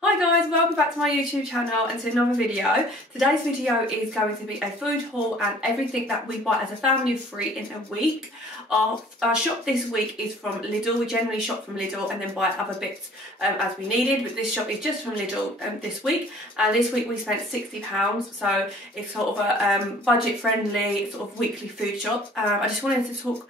Hi guys, welcome back to my YouTube channel and to another video. Today's video is going to be a food haul and everything that we buy as a family of three in a week. Our, our shop this week is from Lidl. We generally shop from Lidl and then buy other bits um, as we needed, but this shop is just from Lidl um, this week. And this week we spent £60, so it's sort of a um, budget friendly sort of weekly food shop. Um, I just wanted to talk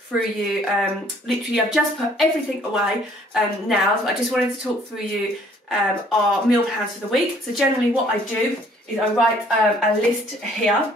through you, um, literally I've just put everything away um, now, I just wanted to talk through you um, our meal plans for the week. So generally what I do is I write um, a list here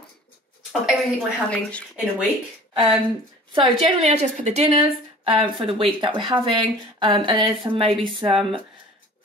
of everything we're having in a week. Um, so generally I just put the dinners um, for the week that we're having um, and then some maybe some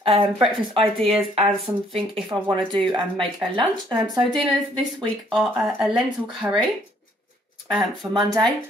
um, breakfast ideas and something if I want to do and make a lunch. so dinners this week are a, a lentil curry for Monday.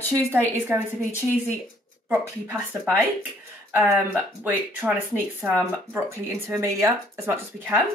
Tuesday is going to be cheesy broccoli pasta bake. Um, we're trying to sneak some broccoli into Amelia as much as we can.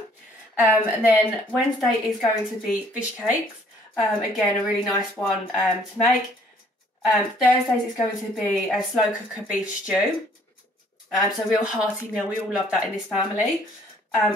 Um, and then Wednesday is going to be fish cakes. Um, again, a really nice one um, to make. Um, Thursdays is going to be a slow cooker beef stew. Um, so a real hearty meal. We all love that in this family.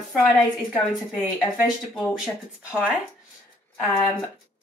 Fridays is going to be a vegetable shepherd's pie.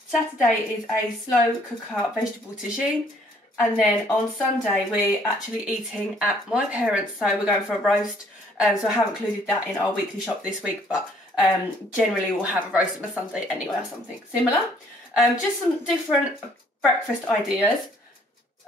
Saturday is a slow cooker vegetable tagine. And then on Sunday, we're actually eating at my parents', so we're going for a roast. Um, so I haven't included that in our weekly shop this week, but um, generally we'll have a roast on a Sunday anyway or something similar. Um, just some different breakfast ideas.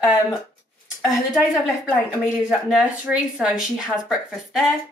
Um, uh, the days I've left blank, Amelia's at nursery, so she has breakfast there.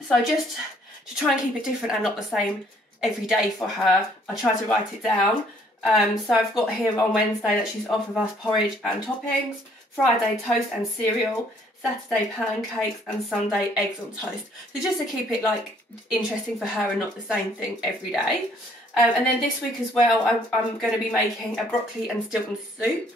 So just to try and keep it different and not the same every day for her, I try to write it down. Um, so I've got here on Wednesday that she's off with us porridge and toppings, Friday toast and cereal, Saturday pancakes and Sunday eggs on toast. So just to keep it like interesting for her and not the same thing every day. Um, and then this week as well, I, am going to be making a broccoli and Stilton soup.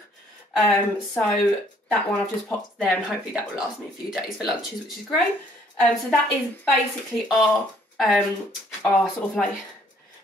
Um, so that one I've just popped there and hopefully that will last me a few days for lunches, which is great. Um, so that is basically our um, our sort of like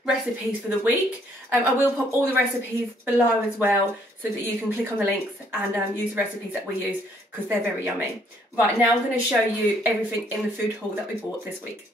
recipes for the week. Um, I will pop all the recipes below as well so that you can click on the links and um, use the recipes that we use because they're very yummy. Right, now I'm going to show you everything in the food haul that we bought this week.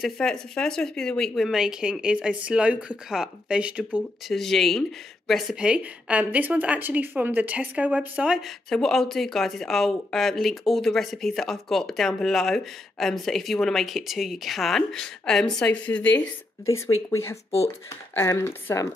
So first, the first recipe of the week we're making is a slow cooker vegetable tagine recipe. Um, this one's actually from the Tesco website. So what I'll do, guys, is I'll uh, link all the recipes that I've got down below. Um, so if you want to make it too, you can. Um, so for this, this week we have bought um, some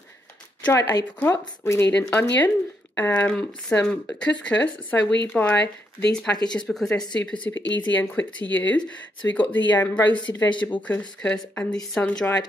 dried apricots. We need an onion, um, some couscous. So we buy these packets just because they're super, super easy and quick to use. So we got the um, roasted vegetable couscous and the sun-dried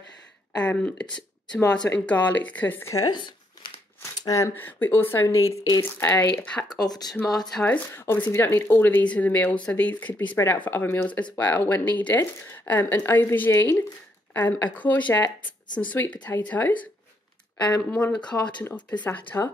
um, tomato and garlic couscous. Um, we also need a pack of tomatoes. Obviously, we don't need all of these for the meal, so these could be spread out for other meals as well when needed. Um, an aubergine, um, a courgette, some sweet potatoes, um, one carton of passata,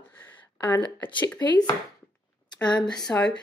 and chickpeas. Um, so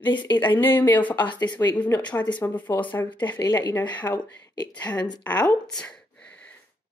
this is a new meal for us this week. We've not tried this one before, so definitely let you know how it turns out.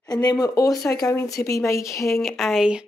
And then we're also going to be making a,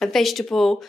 a vegetable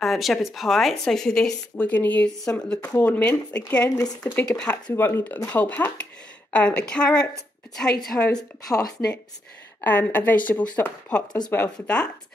um, shepherd's pie. So for this, we're going to use some of the Quorn mince. Again, this is the bigger pack, so we won't need the whole pack. Um, a carrot, potatoes, parsnips, um, a vegetable stock pot as well for that.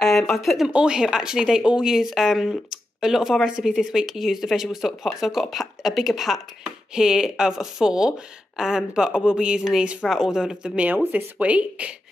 Um, I've put them all here. Actually, they all use, um, a lot of our recipes this week use the vegetable stock pot. So I've got a, pack, a bigger pack here of a four, um, but I will be using these throughout all of the meals this week.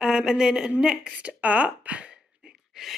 Um, and then next up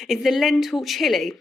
is the lentil chili.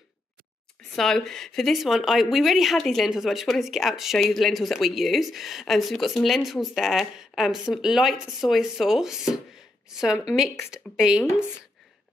So for this one, I we already had these lentils, but I just wanted to get out to show you the lentils that we use. Um, so we've got some lentils there, um, some light soy sauce, some mixed beans,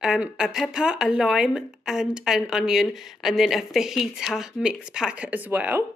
um, a pepper, a lime, and an onion, and then a fajita mix pack as well.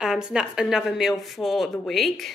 Um, so that's another meal for the week.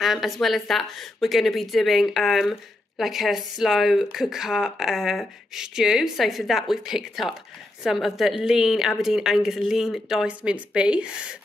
Um, as well as that, we're going to be doing um, like a slow cooker uh, stew. So for that, we've picked up some of the lean Aberdeen Angus lean diced minced beef.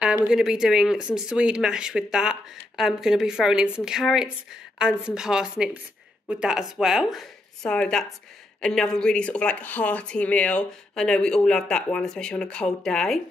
Um, we're going to be doing some swede mash with that. Um, we're going to be throwing in some carrots and some parsnips with that as well. So that's another really sort of like hearty meal. I know we all love that one, especially on a cold day.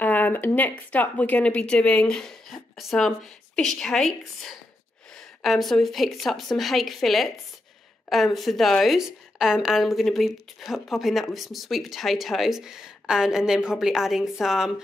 Um, next up, we're going to be doing some fish cakes. Um, so we've picked up some hake fillets um, for those. Um, and we're going to be popping that with some sweet potatoes and, and then probably adding some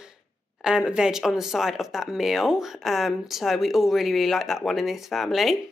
um, veg on the side of that meal. Um, so we all really, really like that one in this family.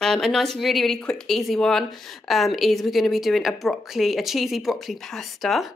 Um, a nice, really, really quick, easy one um, is we're going to be doing a broccoli, a cheesy broccoli pasta.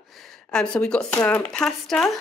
Um, so we've got some pasta,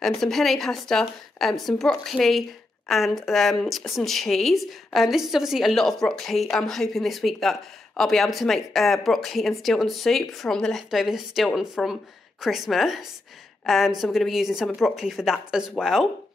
um, some penne pasta, um, some broccoli, and um, some cheese. This is obviously a lot of broccoli. I'm hoping this week that I'll be able to make uh, broccoli and Stilton soup from the leftover Stilton from Christmas. So I'm going to be using some of broccoli for that as well.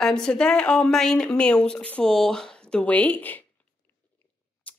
So there are main meals for the week.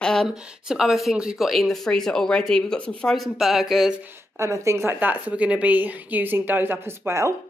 Um, some other things we've got in the freezer already. We've got some frozen burgers um, and things like that. So we're going to be using those up as well.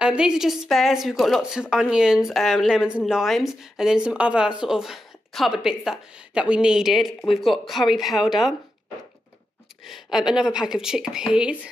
Um, these are just spares. We've got lots of onions, um, lemons and limes, and then some other sort of cupboard bits that, that we needed. We've got curry powder, um, another pack of chickpeas,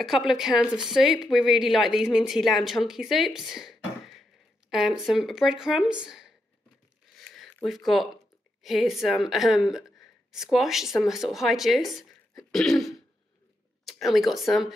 a couple of cans of soup. We really like these minty lamb chunky soups. Um, some breadcrumbs. We've got here some um, squash, some sort of high juice. and we got some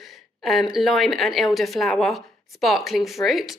um, lime and elderflower sparkling fruit.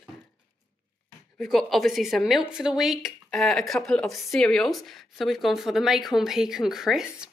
We've got obviously some milk for the week, uh, a couple of cereals. So we've gone for the Macorn Pecan Crisp.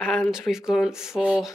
And we've gone for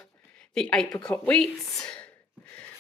the apricot wheats.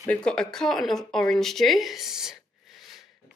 We've got a carton of orange juice.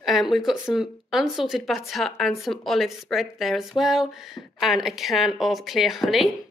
Um, we've got some unsalted butter and some olive spread there as well, and a can of clear honey.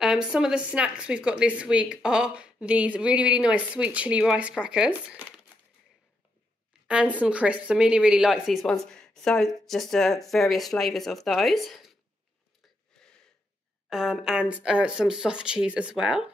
Um, some of the snacks we've got this week are these really, really nice sweet chili rice crackers and some crisps. I really, really like these ones. So just uh, various flavours of those. Um, and uh, some soft cheese as well.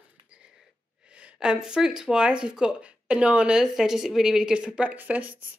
Um, Fruit-wise, we've got bananas. They're just really, really good for breakfasts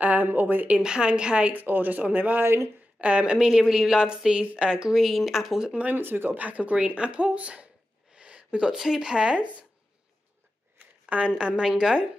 um, or with, in pancakes or just on their own. Um, Amelia really loves these uh, green apples at the moment, so we've got a pack of green apples. We've got two pears and a mango.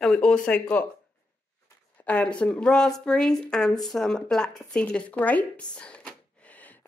And we've also got um, some raspberries and some black seedless grapes.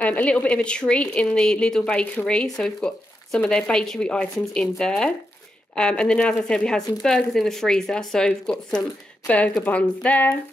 Um, a little bit of a treat in the Lidl bakery, so we've got some of their bakery items in there. Um, and then, as I said, we have some burgers in the freezer, so we've got some burger buns there.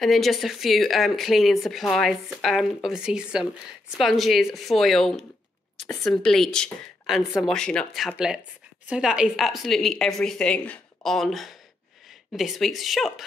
And then just a few um, cleaning supplies, um, obviously some sponges, foil, some bleach and some washing up tablets. So that is absolutely everything on this week's shop.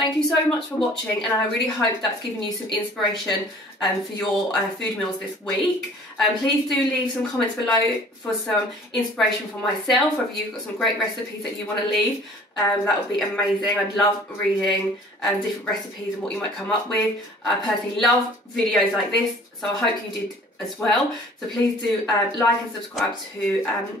Thank you so much for watching and I really hope that's given you some inspiration um, for your uh, food meals this week. Um, please do leave some comments below for some inspiration for myself, if you've got some great recipes that you want to leave. Um, that would be amazing. I'd love reading um, different recipes and what you might come up with. I personally love videos like this, so I hope you did as well. So please do uh, like and subscribe to um,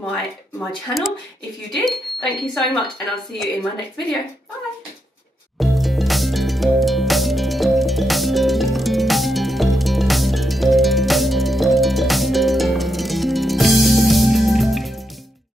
my, my channel if you did. Thank you so much and I'll see you in my next video.